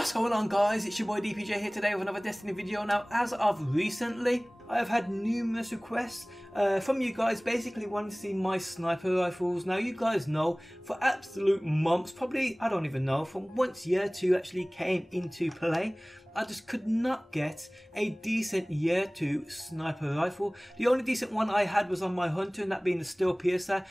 What's going on guys, it's your boy DPJ here today with another Destiny video. Now as of recently, I have had numerous requests uh, from you guys basically wanting to see my sniper rifles. Now you guys know for absolute months, probably I don't even know, from once year 2 actually came into play, I just could not get a decent year 2 sniper rifle. The only decent one I had was on my hunter and that being the steel piercer.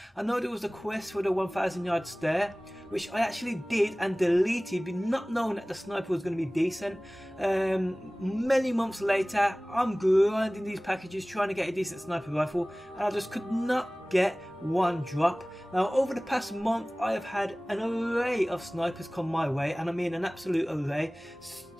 I know there was a quest for the 1000 yard stare which I actually did and deleted not knowing that the sniper was going to be decent. Um, many months later, I'm grinding these packages trying to get a decent sniper rifle and I just could not get one drop. Now over the past month I have had an array of snipers come my way and I mean an absolute array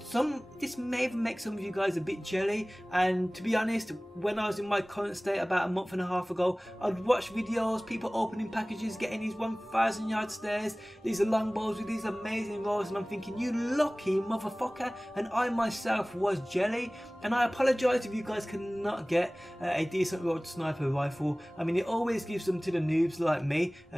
some this may make some of you guys a bit jelly and to be honest when I was in my current state about a month and a half ago I'd watch videos people opening packages getting these 1000 yard stares these are longbows with these amazing rolls and I'm thinking you lucky motherfucker and I myself was jelly and I apologize if you guys cannot get uh, a decent road sniper rifle. I mean it always gives them to the noobs like me uh,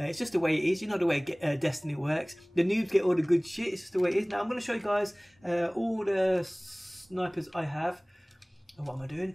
it's just the way it is you know the way uh, Destiny works. The noobs get all the good shit it's just the way it is. Now I'm going to show you guys uh, all all the snipers I have. And what am I doing?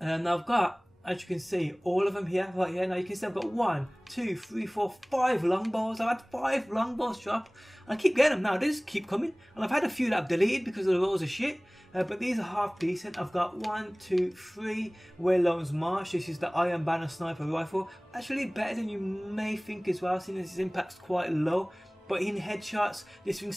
And I've got, as you can see, all of them here, right here. Now you can see I've got one, two, three, four, five longbows. I've had five longbows drop. And I keep getting them now. They just keep coming. And I've had a few that I've deleted because of the rolls of shit. Uh, but these are half decent. I've got one, two, three Weyloran's March. This is the Iron Banner Sniper Rifle. Actually better than you may think as well, seeing as its impact's quite low. But in headshots, this thing's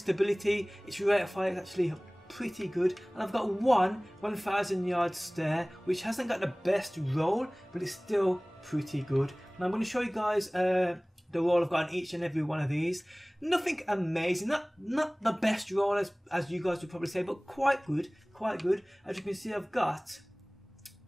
stability, its rate of fire is actually pretty good. And I've got one 1000 yard stare, which hasn't got the best roll, but it's still pretty good. And I'm going to show you guys uh, the roll I've got on each and every one of these. Nothing amazing, not not the best roll as, as you guys would probably say, but quite good, quite good. As you can see, I've got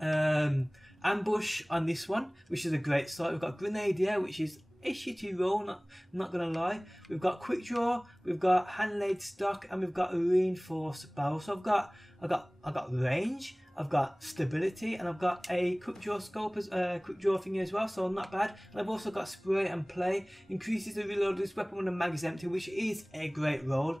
um, ambush on this one, which is a great start. We've got grenadier, which is a shitty roll, not, not gonna lie. We've got quick draw, we've got hand laid stock, and we've got a reinforced barrel. So I've got I've got I've got range, I've got stability, and I've got a quick draw scope as uh, quick draw thingy as well, so not bad. And I've also got spray and play, increases the reload of this weapon when the mag is empty, which is a great roll.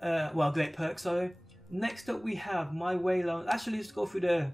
Uh, well, great perk, sorry. Next up we have my way long. Actually, let's go through the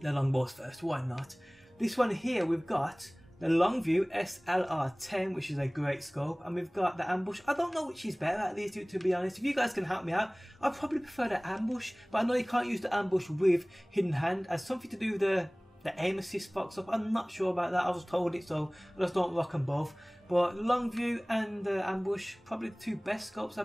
the long longbows first. Why not? This one here we've got the Longview SLR10, which is a great scope, and we've got the Ambush. I don't know which is better at these two, to be honest. If you guys can help me out, I probably prefer the Ambush, but I know you can't use the Ambush with Hidden Hand, as something to do with the, the aim assist box up. I'm not sure about that, I was told it, so I just don't rock them both. But Longview and uh, Ambush, probably the two best scopes, I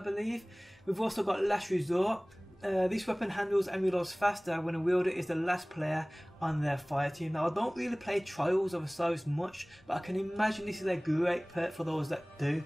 believe. We've also got Last Resort, uh, this weapon handles and reloads faster when a wielder is the last player on their fire team. Now I don't really play Trials of Osiris much, but I can imagine this is a great perk for those that do.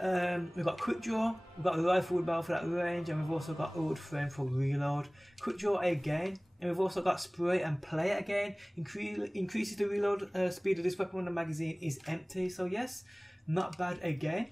Um, we've got Quick Draw, we've got Rifle Barrel for that range, and we've also got Oiled Frame for reload. Quick Draw again, and we've also got Spray and Play again. Incre increases the reload uh, speed of this weapon when the magazine is empty, so yes, not bad again.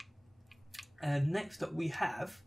And next up we have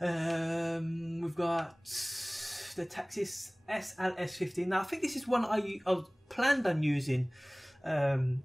um, we've got the Texas SLS15. Now, I think this is one I, I planned on using um,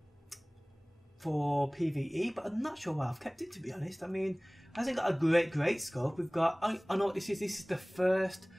for PvE, but I'm not sure why I've kept it, to be honest. I mean, hasn't got a great, great scope. We've got, I, I know what this is. This is the first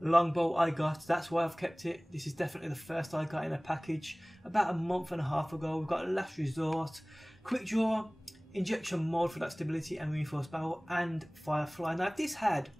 longbow I got. That's why I've kept it. This is definitely the first I got in a package about a month and a half ago. We've got a Last Resort, Quick Draw, injection mold for that stability and reinforced barrel and firefly. Now this had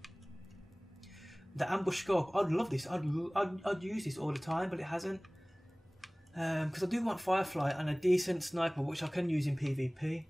the ambush scope, I'd love this. I'd, I'd, I'd use this all the time, but it hasn't. Because um, I do want firefly and a decent sniper, which I can use in PvP.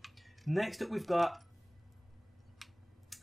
Next up we've got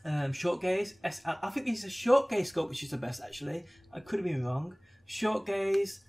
um, short gaze. SL. I think it's a short gaze scope, which is the best actually. I could have been wrong. Short gaze,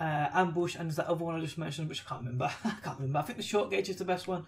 uh, ambush, and there's that other one I just mentioned, which I can't remember. I can't remember. I think the short gaze is the best one.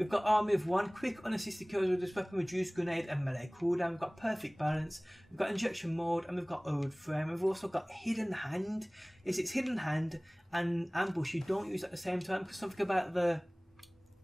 We've got army of one, quick unassisted kills with this weapon, reduced grenade and melee cooldown. We've got perfect balance. We've got injection mold and we've got oiled frame. We've also got hidden hand. Is it's hidden hand and ambush. You don't use at the same time because something about the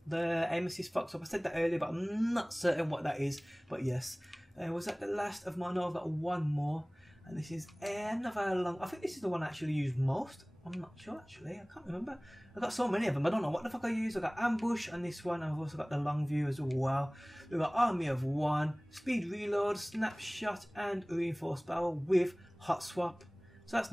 the aim assist fox up. I said that earlier, but I'm not certain what that is. But yes, uh, was that the last of my? No, I've got one more, and this is another long. I think this is the one I actually use most I'm not sure actually. I can't remember. I've got so many of them. I don't know what the fuck I use. I got ambush on this one. I've also got the long view as well. We've got army of one, speed reload, snapshot, and reinforced barrel with hot swap. So that's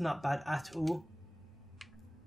not bad at all.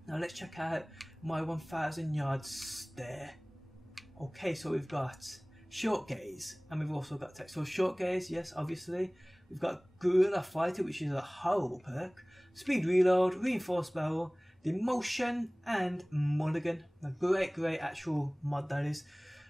Now let's check out my 1000 yard stare. Okay, so we've got short gaze and we've also got text. So short gaze, yes, obviously. We've got guerrilla fighter, which is a horrible perk. Speed reload, reinforced barrel, demotion, and mulligan. A great, great actual mod that is.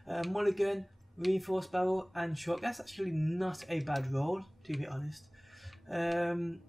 Uh, mulligan, reinforced barrel, and short. That's actually not a bad roll, to be honest. Um,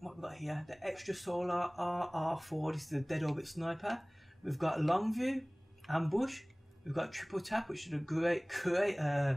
what we've got here? The extra solar RR4. This is the dead orbit sniper. We've got long view, ambush. We've got triple tap, which is a great, great. Uh,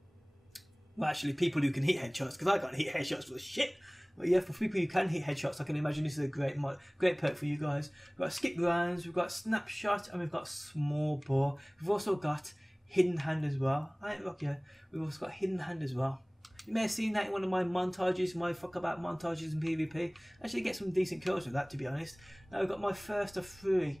actually, people who can hit headshots because I can't hit headshots for shit. But yeah, for people who can hit headshots, I can imagine this is a great great perk for you guys. We've got skip rounds, we've got snapshot, and we've got small bore. We've also got hidden hand as well. I look yeah, we've also got hidden hand as well. You may have seen that in one of my montages, my fuck about montages in PvP. Actually get some decent kills with that to be honest. Now we've got my first of three,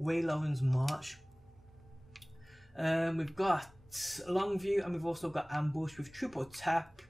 Weyloran's March. Um, we've got long view and we've also got ambush with triple tap,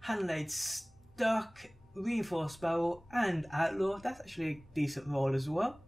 hand laid stock, reinforced barrel and outlaw. That's actually a decent roll as well.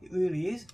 It really is.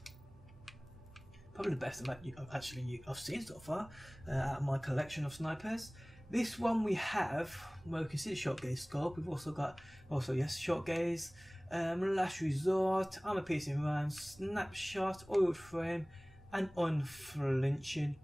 Probably the best I've actually I've seen so far uh, out of my collection of snipers. This one we have, well, you can see the short gaze scope. We've also got, also yes, short gaze, um, last resort, armor piercing round, snapshot, oiled frame, and unflinching.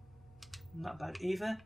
Not bad either.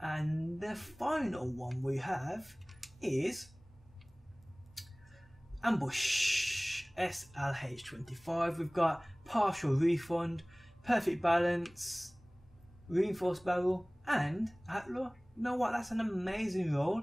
And the final one we have is ambush SLH25. We've got partial refund, perfect balance, reinforced barrel, and outlaw. You know what? That's an amazing roll.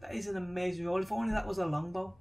That is an amazing roll. If only that was a longbow.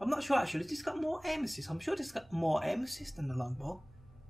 I'm not sure actually. This got more aim assist. I'm sure this got more aim assist than the longbow.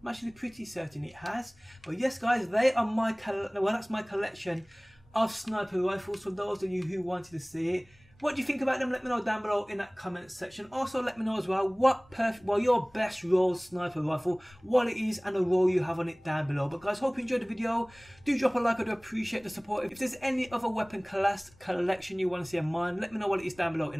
I'm actually pretty certain it has. But yes, guys, they are my well. That's my collection of sniper rifles. For those of you who wanted to see it, what do you think about them? Let me know down below in that comment section. Also, let me know as well what perfect, well, your best role sniper rifle, what it is, and the role you have on it down below. But guys, hope you enjoyed the video. Do drop a like. I do appreciate the support. If there's any other weapon class collection you want to see of mine, let me know what it is down below in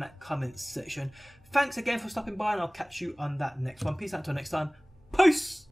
that comment section. Thanks again for stopping by, and I'll catch you on that next one. Peace out until next time. Peace.